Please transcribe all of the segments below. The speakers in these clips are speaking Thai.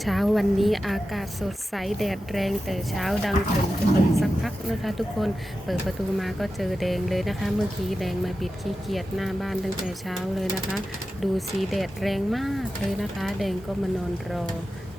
เช้าวันนี้อากาศสดใสแดดแรงแต่เช้าดังฝนจะตกสักพักนะคะ ทุกคนเปิดประตูมาก็เจอแดงเลยนะคะ เมื่อกี้แดงมาบิดขี้เกียจหน้าบ้านตั้งแต่เช้าเลยนะคะ ดูสีแดดแรงมากเลยนะคะ แดงก็มานอนรอ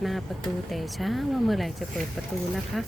หน้าประตูแต่เช้าว่าเมื่อไหร่จะเปิดประตูนะคะ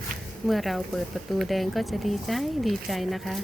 เมื่อเราเปิดประตูแดงก็จะดีใจดีใจนะคะ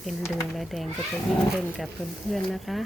เป็นดูและแดงก็จะยิ่งเล่นกับเพื่อนๆนะคะ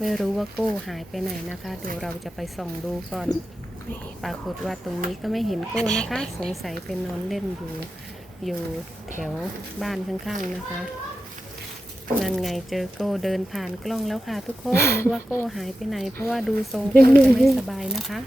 ไม่รู้ว่าโก้หายไปไหนนะคะ เดี๋ยวเราจะไปส่องดูก่อน ปรากฏว่าตรงนี้ก็ไม่เห็นโก้นะคะ สงสัยเป็นนอนเล่นอยู่อยู่แถวบ้านข้างๆนะคะนั่นไงเจอโก้เดินผ่านกล้องแล้วค่ะ ทุกคนนึกว่าโก้หายไปไหน เพราะว่าดูทรงโก้จะไม่สบายนะคะ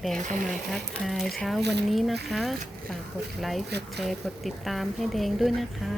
แดงก็มาทักทายเช้าวันนี้นะคะฝากกดไลค์กดแชร์กดติดตามให้แดงด้วยนะคะ